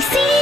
see